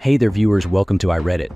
Hey there, viewers, welcome to I Redd It.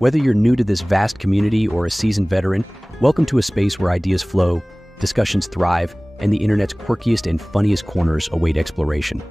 Whether you're new to this vast community or a seasoned veteran, welcome to a space where ideas flow, discussions thrive, and the internet's quirkiest and funniest corners await exploration.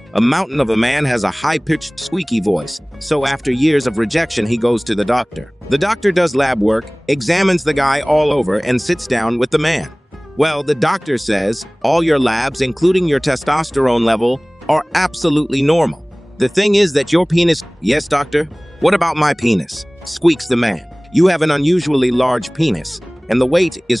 A mountain of a man has a high pitched, squeaky voice, so after years of rejection, he goes to the doctor. The doctor does lab work, examines the guy all over, and sits down with the man. Well, the doctor says all your labs, including your testosterone level, are absolutely normal. The thing is that your penis. Yes, doctor? What about my penis? Squeaks the man. You have an unusually large penis, and the weight is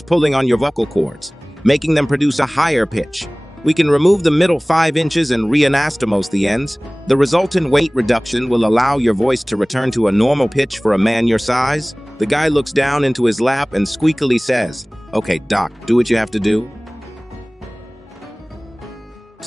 pulling on your vocal cords, making them produce a higher pitch. We can remove the middle 5 inches and reanastomose the ends. The resultant weight reduction will allow your voice to return to a normal pitch for a man your size. The guy looks down into his lap and squeakily says, Okay, doc, do what you have to do.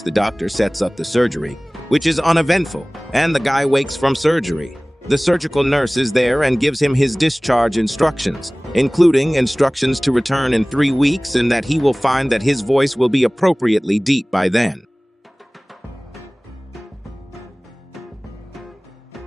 The doctor sets up the surgery, which is uneventful, and the guy wakes from surgery. The surgical nurse is there and gives him his discharge instructions, including instructions to return in three weeks and that he will find that his voice will be appropriately deep by then.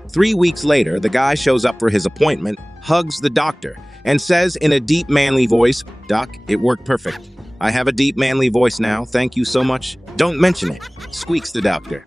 Three weeks later, the guy shows up for his appointment, hugs the doctor, and says in a deep, manly voice, Doc, it worked perfect. I have a deep, manly voice now. Thank you so much. Don't mention it, squeaks the doctor.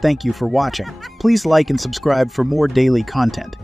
Thank you for watching. Please like and subscribe for more daily content.